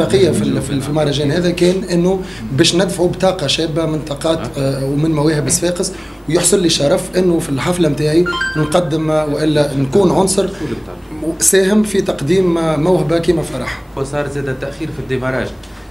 الاتفاقيه في في المهرجان. هذا كان إنه باش ندفعوا بطاقة شابة من طاقات آه، ومن مواهب صفاقس ويحصل لي شرف إنه في الحفلة نتاعي نقدم وإلا نكون عنصر ساهم في تقديم موهبة كيما فرح. وصار زاد التاخير في ال démarrage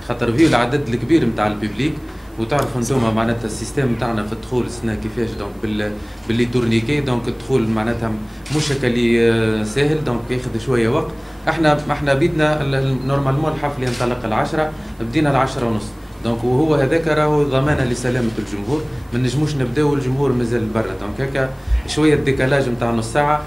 خاطر فيو العدد الكبير نتاع ال public وتعرفوا أنتم معناتها ال système نتاعنا في الدخول سنا كيفاش. donc بال بال les tourniquets donc الدخول معناتها مش اللي آه، ساهل donc ياخذ شوية وقت. إحنا إحنا بيدنا normalement الحفل ينطلق العشرة بدينا العشرة ونص. donc وهو هذاك راهو ضمانة لسلامة الجمهور. ما نجموش نبداو الجمهور مازال برا. donc هكا شوية décalage نتاع نص ساعة.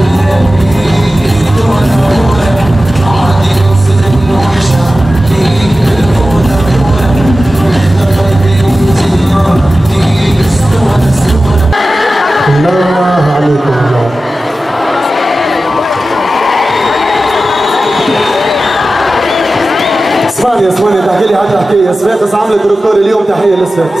صفاقس عملت ريكورد اليوم تحية لصفاقس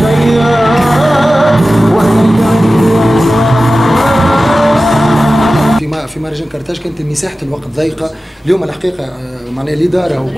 Bye-bye, كارتاج كانت مساحه الوقت ضيقة. اليوم الحقيقة آه، معناها الاداره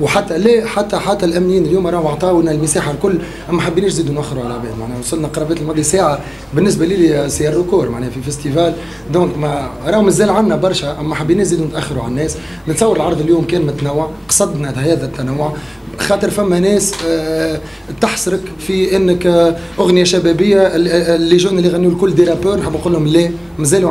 وحتى لا حتى حتى الأمنيين اليوم راهو عطاونا المساحة الكل. أما حابيناش نزيدوا نأخروا على العباد. معناها وصلنا قرابات الماضي ساعة بالنسبة لي سي الريكور معناها في فيستيفال. دونك ما راهو مازال عندنا برشا أما حابين نزيدوا نتأخروا على الناس. نتصور العرض اليوم كان متنوع قصدنا هذا التنوع. خاطر فما ناس آه، تحسرك في إنك آه، أغنية شبابية. اللي جون اللي يغنيوا الكل دي رابور نحب نقول لهم لا مازالوا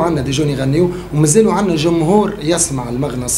عندنا دي جون يغنيوا ومازالوا عندنا جمهور يسمع المغنى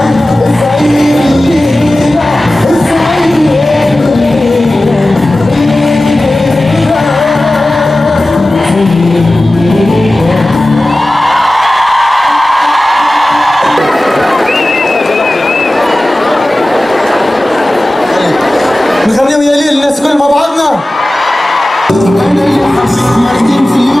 الصحيح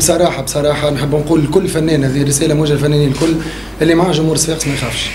وبصراحه بصراحة نحب نقول لكل فنان هذه رسالة موجهه للفنانين الكل اللي مع جمهور صفاقس ما يخافش.